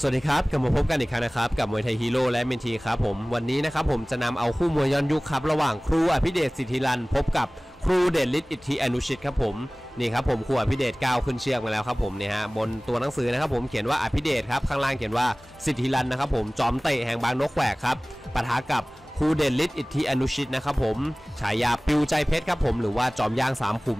สวัสดีครับกลับมาพบกันอีกครั้งนะครับ กับมวยไทยฮีโร่และเมนทีครับผมวันนี้นะครับผมจะนำเอาคู่มวยย้อนยุคครับ ระหว่างครูอภิเดชศิษย์หิรัญพบกับครูเดชฤทธิ์อิทธิอนุชิตครับผมนี่ครับผมครูอภิเดชก้าวขึ้นเชือกมาแล้วครับผมเนี่ยฮะบนตัวหนังสือนะครับผมเขียนว่าอภิเดชครับข้างล่างเขียนว่าศิษย์หิรัญนะครับผมจอมเตะแห่งบางนกแขวกครับปะทะกับ ครูเดชฤทธิ์อิทธิอนุชิตนะครับผมฉายาปลิวใจเพชรครับผมหรือว่าจอมย่างสามขุม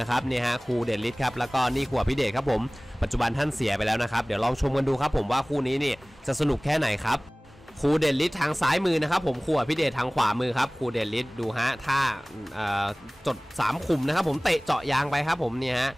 นะครับเนี่ยฮะครูเดชฤทธิ์ครับแล้วก็นี่ครูอภิเดชครับผมปัจจุบันท่านเสียไปแล้วนะครับเดี๋ยวลองชมกันดูครับผมว่าคู่นี้นี่จะสนุกแค่ไหนครับครูเดชฤทธิ์ทางซ้ายมือนะครับผมครูอภิเดชทางขวามือครับครูเดชฤทธิ์ดูฮะถ้าจดสามขุมนะครับผมเตะเจาะยางไปครับผมเนี่ยฮะ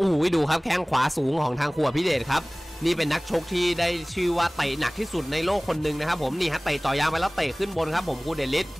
อู้ดูครับแข้งขวาสูงของทางครูอภิเดชครับ นี่เป็นนักชกที่ได้ชื่อว่าเตะหนักที่สุดในโลกคนหนึ่งนะครับผมนี่ฮะเตะเจาะยางไปแล้วเตะขึ้นบนครับผมครูเดชฤทธิ์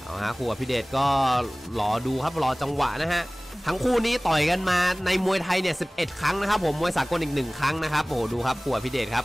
เอาฮะครูอภิเดชก็รอดูครับรอจังหวะนะฮะทั้งคู่นี้ต่อยกันมาในมวยไทยเนี่ย11 ครั้งนะครับผมมวยสากลอีกหนึ่งครั้งนะครับโอ้โหดูครับครูอภิเดชครับ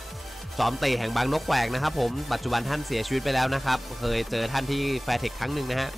จอมเตะแห่งบางนกแขวกนะครับผมปัจจุบันท่านเสียชีวิตไปแล้วนะครับเคยเจอท่านที่ Fairtex ครั้งหนึ่งนะฮะ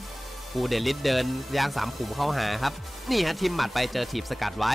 ครูเดชฤทธิ์เดินย่างสามขุมเข้าหาครับนี่ฮะทิ่มหมัดไปเจอถีบสกัดไว้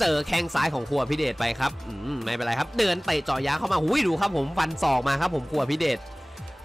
เจอแข้งซ้ายของครูอภิเดชไปครับอืมไม่เป็นไรครับ เดินเตะเจาะยางเข้ามาหุยดูครับผมฟันศอกมาครับผมครูอภิเดช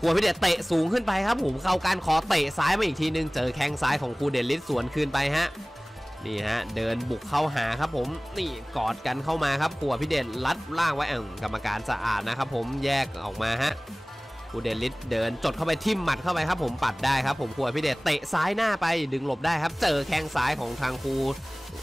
ครูอภิเดชเตะสูงขึ้นไปครับผมเข้าการขอเตะซ้ายมาอีกทีนึงเจอแข้งซ้ายของครูเดชฤทธิ์สวนคืนไปฮะนี่ฮะเดินบุกเข้าหาครับผมนี่กอดกันเข้ามาครับครูอภิเดชรัดล่างไว้เออกรรมการสะอาดนะครับผมแยกออกมาฮะ ครูเดชฤทธิ์เดินจดเข้าไปทิ่มหมัดเข้าไปครับผมปัดได้ครับผมครูอภิเดชเตะซ้ายหน้าไปดึงหลบได้ครับ เจอแข้งซ้ายของทางครู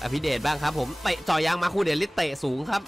อภิเดชบ้างครับ ผมเตะเจาะยางมาครูเดชฤทธิ์เตะสูงครับ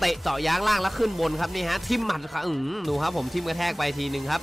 เตะเจาะยางล่างแล้วขึ้นบนครับนี่ฮะทิ่มหมัดครับอืมดูครับผมทิ่มกระแทกไปทีนึงครับ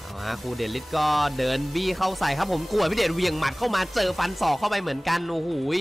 เอาฮะครูเดชฤทธิ์ก็เดินบี้เข้าใส่ครับผมกลัวพี่เดชเวียงหมัดเข้ามาเจอฟันศอกเข้าไปเหมือนกันโอ้โหย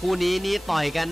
คู่นี้นี่ต่อยกัน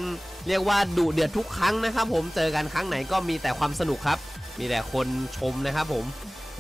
เรียกว่าดุเดือดทุกครั้งนะครับผมเจอกันครั้งไหนก็มีแต่ความสนุกครับ มีแต่คนชมนะครับผม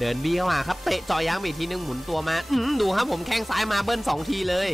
เดินบี้เข้ามาครับเตะเจาะยางไปอีกทีนึงหมุนตัวมาอืมดูครับผมแข้งซ้ายมาเบิ้ลสองทีเลย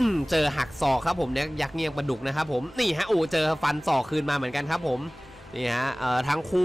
อืมเจอหักศอกครับผมเนี่ยยักษ์เงียงประดุกนะครับผมนี่ฮะโอ้เจอฟันศอกคืนมาเหมือนกันครับผมนี่ฮะเอ่อทางครู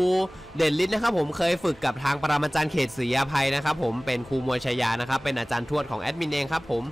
เด่นฤทธิ์นะครับผมเคยฝึกกับทางปรมาจารย์เขตศรีอภัยนะครับผมเป็นครูมวยชายานะครับเป็นอาจารย์ทวดของแอดมินเองครับผม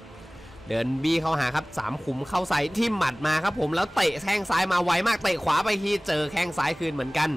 เดินบี้เข้าหาครับสามขุมเข้าใส่ทิ่มหมัดมาครับผมแล้วเตะแข้งซ้ายมาไวมากเตะขวาไปทีเจอแข้งซ้ายคืนเหมือนกัน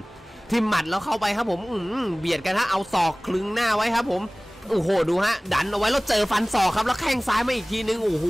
ทิมหมัดแล้วเข้าไปครับผมอืมเบียดกันฮะเอาศอกคลึงหน้าไว้ครับผมโอ้โหดูฮะ ดันเอาไว้แล้วเจอฟันศอกครับแล้วแข้งซ้ายมาอีกทีนึงโอ้โห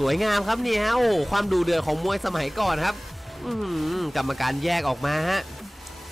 สวยงามครับเนี่ยฮะโอ้ความดูเดือดของมวยสมัยก่อนครับอืมกรรมการแยกออกมาฮะ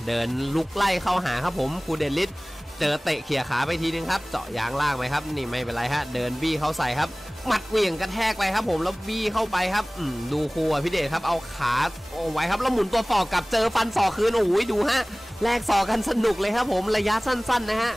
เดินลุกไล่เข้าหาครับผมครูเดนลิส เจอเตะเขี่ยขาไปทีนึงครับเจาะยางล่างไปครับ นี่ไม่เป็นไรฮะเดินบี้เข้าใส่ครับหมัดเหวี่ยงกระแทกไปครับ ผมแล้วบี้เข้าไปครับอืมดูครูอะพี่เดชครับเอาขาเอาไว้ครับแล้วหมุนตัวฟอกกลับเจอฟันศอกคืนโอ้ยดูฮะแลกศอกกันสนุกเลยครับ ผมระยะสั้น ๆ นะฮะ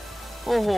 โอ้โห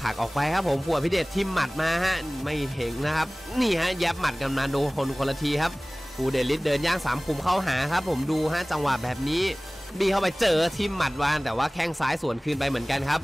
ผลักออกไปครับผมครูอะพี่เดชทิมหมัดมาฮะไม่ถึงนนะครับ นี่ฮะแยบหมัดกันมาดูคนคนละทีครับครูเดลิสเดินย่างสามคุมเข้าหาครับ ผมดูฮะจังหวะแบบนี้ บี้เข้าไปเจอทิมหมัดวาน แต่ว่าแข้งซ้ายสวนคืนไปเหมือนกันครับ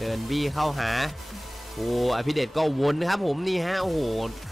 เดินบี้เข้าหาโอ้อภิเดชก็วนนะครับผมนี่ฮะโอ้โห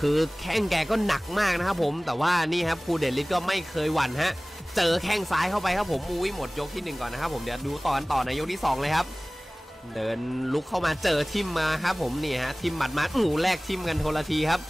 คือแข้งแกก็หนักมากนะครับผมแต่ว่านี่ครับครูเดชฤทธิ์ก็ไม่เคยหวั่นฮะเจอแข้งซ้ายเข้าไปครับผมอุ้ยหมดยกที่หนึ่งก่อนนะครับผมเดี๋ยวดูตอนต่อในยกที่สองเลยครับ เดินลุกเข้ามาเจอทิมมาครับผมนี่ฮะทิมหมัดมาอู้แลกทิมกันคนละทีครับ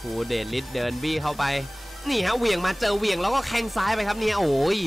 ครูเดชฤทธิ์เดินบี้เข้าไป นี่ฮะเวียงมาเจอเวียงแล้วก็แข้งซ้ายไปครับเนี่ยโอ้ย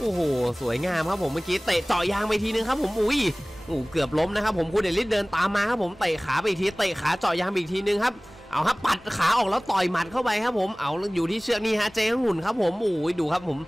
โอ้โห สวยงามครับผมเมื่อกี้เตะเจาะยางไปทีนึงครับผมอุ้ยโอ้เกือบล้มนะครับผมคุณเดลิสเดินตามมาครับผมเตะขาไปอีกทีเตะขาเจาะยางไปอีกทีนึงครับเอาครับปัดขาออกแล้วต่อยหมัดเข้าไปครับผมเอาอยู่ที่เชือกนี่ฮะเจ๊หุ่นครับผมโอ้ยดูครับผม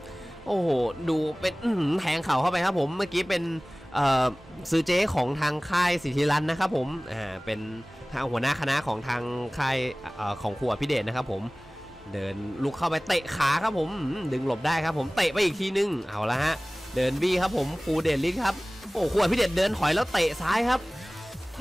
โอ้โหดูเป็นแทงเข่าเข้าไปครับผมเมื่อกี้เป็นเอ่อซื้อเจ๊ของทางค่ายสิทธิรันนะครับผมอ่าเป็นทางหัวหน้าคณะของทางค่ายเอ่อของครูอภิเดชนะครับผม เดินลุกเข้าไปเตะขาครับผมดึงหลบได้ครับผมเตะไปอีกทีนึงเอาละฮะเดินบี้ครับผมครูเดชลิศครับโอ้ขวดพี่เด็ดเดินถอยแล้วเตะซ้ายครับ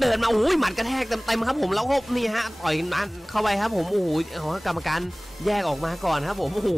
เดินมาโอ้ยหมัดกระแทกเต็มๆครับผมแล้วก็นี่ฮะต่อยนัดเข้าไปครับผมโอ้โหเอากรรมการแยกออกมาก่อนครับผมโอ้โห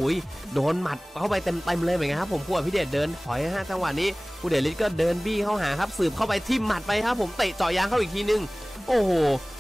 โดนหมัดเข้าไปเต็มๆเลยเหมือนกันครับผมขวดพี่เด็ดเดินถอยฮะจังหวะนี้ครูเดชลิศก็เดินบี้เข้าหาครับสืบเข้าไปทิ่มหมัดไปครับผมเตะเจาะยางเข้าอีกทีนึงโอ้โห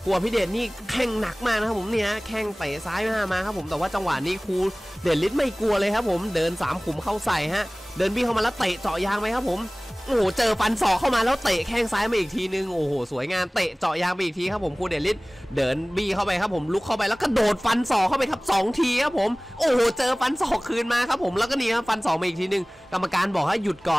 ครูพี่เดชนี่แข้งหนักมากนะครับผมเนี่ยแข้งเตะซ้ายมามาครับผมแต่ว่าจังหวะนี้ครูเดชลิศไม่กลัวเลยครับผมเดินสามขุมเข้าใส่ฮะเดินบี้เข้ามาแล้วเตะเจาะยางไปครับผมโอ้โหเจอฟันศอกเข้ามาแล้วเตะแข้งซ้ายมาอีกทีนึงโอ้โหสวยงามเตะเจาะยางไปอีกทีครับผมครูเดลิสเดินบี้เข้าไปครับผมลุกเข้าไปแล้วกระโดดฟันศอกเข้าไปครับสองทีครับผมโอ้โหเจอฟันศอกคืนมาครับผมแล้วก็นี่ครับฟันศอกมาอีกทีนึงกรรมการบอกให้หยุดก่อ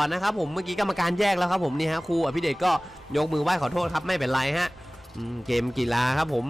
นนะครับผมเมื่อกี้กรรมการแยกแล้วครับผมนี่ฮะครูอภิเดชก็ยกมือไหว้ขอโทษครับไม่เป็นไรฮะ เกมกีฬาครับผม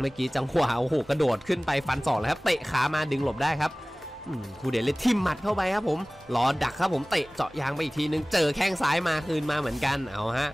เมื่อกี้จังหวะโอ้โหกระโดดขึ้นไปฟันศอกแล้วครับเตะขามาดึงหลบได้ครับครูเดชเลยทิมหมัดเข้าไปครับผมรอดักครับผมเตะเจาะยางไปอีกทีนึงเจอแข้งซ้ายมาคืนมาเหมือนกันเอาฮะ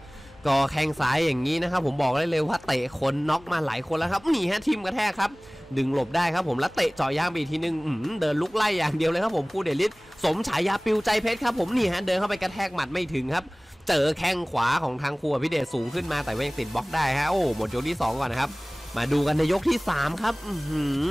ก็แข้งซ้ายอย่างนี้นะครับผมบอกได้เลยว่าเตะคนน็อกมาหลายคนแล้วครับนี่ฮะทิมกระแทกครับ ดึงหลบได้ครับผมแล้วเตะเจาะยางไปอีกทีนึงเดินลุกไล่อย่างเดียวเลยครับผมครูเดลิสสมฉายาปิวใจเพชรครับผมนี่ฮะเดินเข้าไปกระแทกหมัดไม่ถึงครับ เจอแข้งขวาของทางครัวพิเดชสูงขึ้นมาแต่ว่ายังติดบล็อกได้ฮะโอ้หมดยกที่สองก่อนนะครับ มาดูกันในยกที่ 3 ครับอือหือ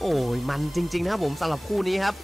โอ้ยมันจริง ๆ นะครับผมสำหรับคู่นี้ครับ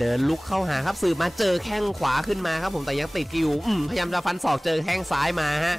เดินลุกเข้าหาครับสืบมาเจอแข้งขวาขึ้นมาครับ ผมแต่ยังติดกิวอืมพยายามจะฟันศอกเจอแข้งซ้ายมาฮะ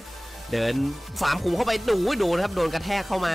เดินสามขู่เข้าไปดูโดนครับโดนกระแทกเข้ามา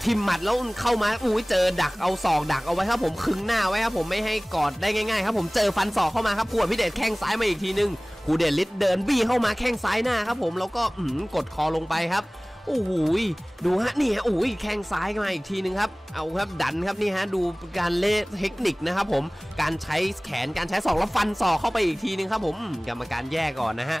ทิมหมัดแล้วเข้ามาอุ้ยเจอดักเอาศอกดักเอาไว้ครับผมคึงหน้าไว้ครับผมไม่ให้กอดได้ง่ายๆครับผมเจอฟันศอกเข้ามาครับขวดพิเดชแข้งซ้ายมาอีกทีนึงคูเดชลิศเดินบี้เข้ามาแข้งซ้ายหน้าครับผมแล้วก็อืมกดคอลงไปครับโอ้โหยดูฮะนี่ฮะโอ้ยแข้งซ้ายมาอีกทีนึงครับ เอาครับดันครับนี่ฮะดูการเล่เทคนิคนะครับผมการใช้แขนการใช้ศอกแล้วฟันศอกเข้าไปอีกทีนึงครับผมอืมกรรมการแยกก่อนนะฮะ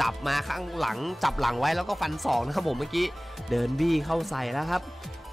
จับมาข้างหลังจับหลังไว้แล้วก็ฟันศอกนะครับผมเมื่อกี้เดินบี้เข้าใส่แล้วครับ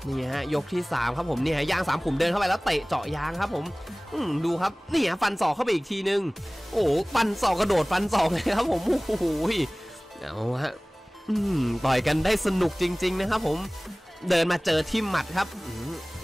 นี่ฮะยกที่ 3 ครับผมนี่ฮะยางสามขุมเดินเข้าไปแล้วเตะเจาะยางครับผมอืมดูครับนี่ฮะฟันศอกเข้าไปอีกทีนึง โอ้ฟันศอกกระโดดฟันศอกเลยครับผมโอ้โหเอาฮะอืมต่อยกันได้สนุกจริง ๆ นะครับผมเดินมาเจอทิมหมัดครับ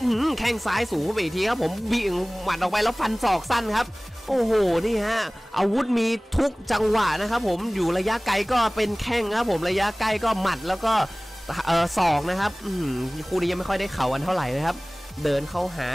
อืมแข้งซ้ายสูงเข้าไปอีกทีครับผมบีงหมัดออกไปแล้วฟันศอกสั้นครับ โอ้โหนี่ฮะอาวุธมีทุกจังหวะนะครับผมอยู่ระยะไกลก็เป็นแข้งครับผมระยะใกล้ก็หมัดแล้วก็ เออสองนะครับคู่นี้ยังไม่ค่อยได้เข่ากันเท่าไหร่นะครับ เดินเข้าหา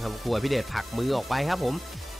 ทำครัวพี่เดชผลักมือออกไปครับผม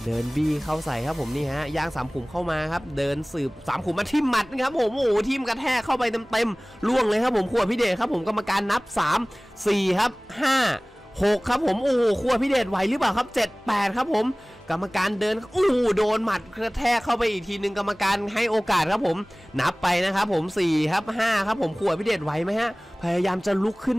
เดินบี้เข้าใส่ครับผมนี่ฮะย่างสามขุมเข้ามาครับ เดินสืบสามขุมมาทิมหมัดนะครับผมโอ้โหทิมกระแทกเข้าไปเต็มๆล่วงเลยครับผมขวดพี่เดชครับผมกรรมการนับ 3 4 ครับ 5 6 ครับผมโอ้โหขวพี่เดชไหวหรือเปล่าครับ 7 8 ครับผมกรรมการเดินโอ้โหโดนหมัดกระแทกเข้าไปอีกทีหนึ่งกรรมการให้โอกาสครับผม นับไปนะครับผม4ครับ5ครับผมขวดพี่เดชไหวไหมฮะ พยายามจะลุกขึ้น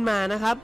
มานะครับ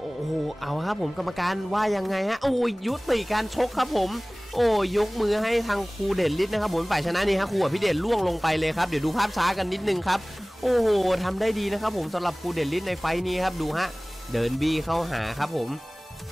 โอ้โหเอาครับผมกรรมการว่ายังไงฮะโอ้ยยุติการชกครับผม โอ้ยกมือให้ทางครูเด่นฤทธิ์นะครับ ผมฝ่ายชนะนี่ฮะครูอภิเดชล่วงลงไปเลยครับเดี๋ยวดูภาพช้ากันนิดนึงครับ โอ้โหทำได้ดีนะครับ ผมสำหรับครูเด่นฤทธิ์ในไฟท์นี้ครับดูฮะเดินบี้เข้าหาครับผม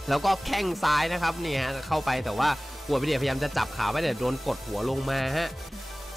แล้วก็แข้งซ้ายนะครับเนี่ยฮะเข้าไปแต่ว่าหัวไปเดชพยายามจะจับขาไว้แต่โดนกดหัวลงมาฮะ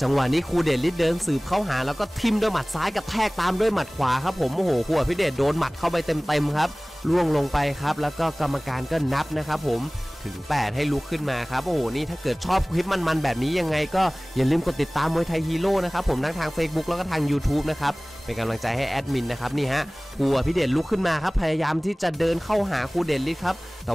จังหวะนี้ครูเดชลิดเดินสืบเข้าหาแล้วก็ทิมด้วยหมัดซ้ายกับแทกตามด้วยหมัดขวาครับผมโอ้โหครูพิเดชโดนหมัดเข้าไปเต็มๆครับล่วงลงไปครับ แล้วก็กรรมการก็นับนะครับผม ถึง 8 ให้ลุกขึ้นมาครับ โอ้โห นี่ถ้าเกิดชอบคลิปมันๆแบบนี้ยังไงก็อย่าลืมกดติดตามมวยไทยฮีโร่นะครับ ผมทั้งทาง Facebook แล้วก็ทาง YouTube นะครับ เป็นกำลังใจให้แอดมินนะครับ นี่ฮะครูอภิเดชลุกขึ้นมาครับ พยายามที่จะเดินเข้าหาครูเดชฤทธิ์ครับ แต่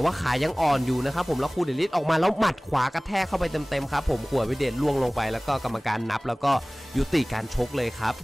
ว่าขายังอ่อนอยู่นะครับผมแล้วครูเดชฤทธิ์ออกมาแล้วหมัดขวากระแทกเข้าไปเต็มๆครับผมครูอภิเดชร่วงลงไปแล้วก็กรรมการนับ แล้วก็ยุติการชกเลยครับ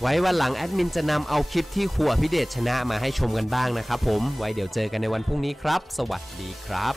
ไว้วันหลังแอดมินจะนำเอาคลิปที่ครูอภิเดชชนะมาให้ชมกันบ้างนะครับผม ไว้เดี๋ยวเจอกันในวันพรุ่งนี้ครับ สวัสดีครับ